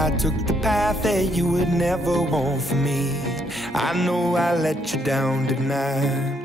I took the path that you would never want for me. I know I let you down tonight.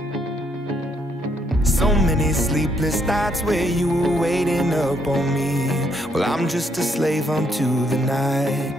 So many sleepless nights where you were waiting up on me. Well, I'm just a slave unto the night.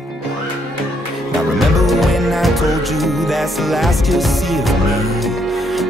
Now, remember when I told you that's the last you'll see of me?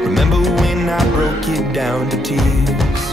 Remember when I broke you down to tears?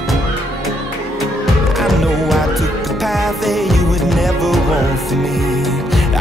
I know I took path that you would never want for me.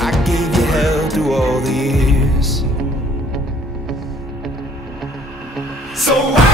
I gave you hell through all the years. So I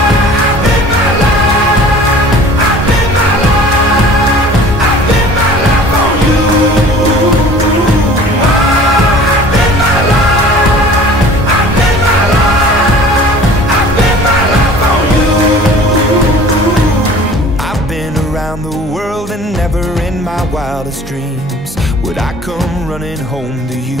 and never in my wildest dreams would I come running home to you.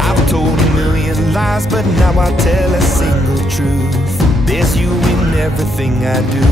I've told a million lies, but now I tell a single truth. There's you in everything I do.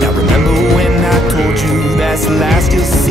Now remember when I told you that's the last you'll see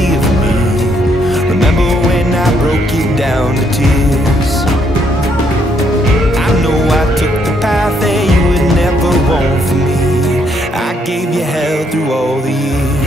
through all the years.